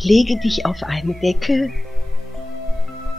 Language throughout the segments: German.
Lege dich auf eine Decke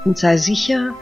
und sei sicher,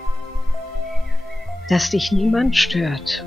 dass dich niemand stört.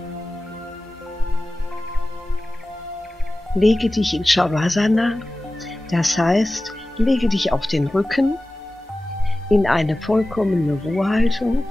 Lege dich in Shavasana, das heißt, lege dich auf den Rücken in eine vollkommene Ruhehaltung,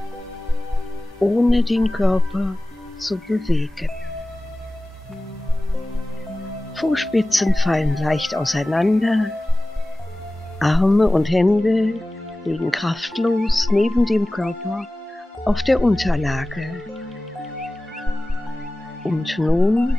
ohne den Körper zu bewegen. Fußspitzen fallen leicht auseinander, Arme und Hände liegen kraftlos neben dem Körper auf der Unterlage. Und nun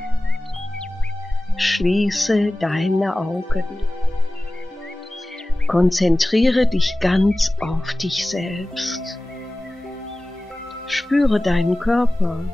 schließe deine Augen. Konzentriere dich ganz auf dich selbst. Spüre deinen Körper.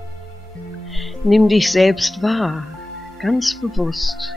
Nimm dich selbst wahr, ganz bewusst.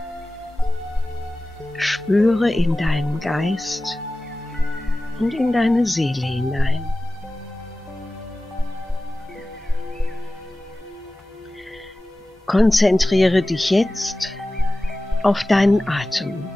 Spüre in deinen Geist und in deine Seele hinein. Konzentriere dich jetzt auf deinen Atem.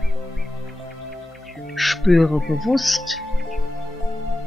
Spüre bewusst,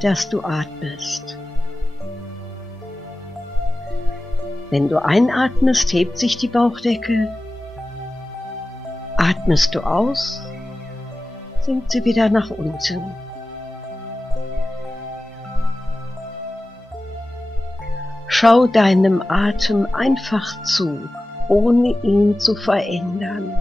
dass du atmest. Wenn du einatmest, hebt sich die Bauchdecke. Atmest du aus, sinkt sie wieder nach unten. Schau deinem Atem einfach zu, ohne ihn zu verändern.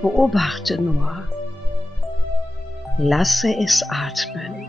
Beobachte nur. Lasse es atmen.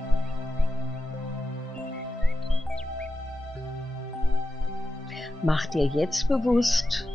Mach dir jetzt bewusst,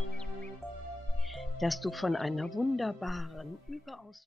dass du von einer wunderbaren, überaus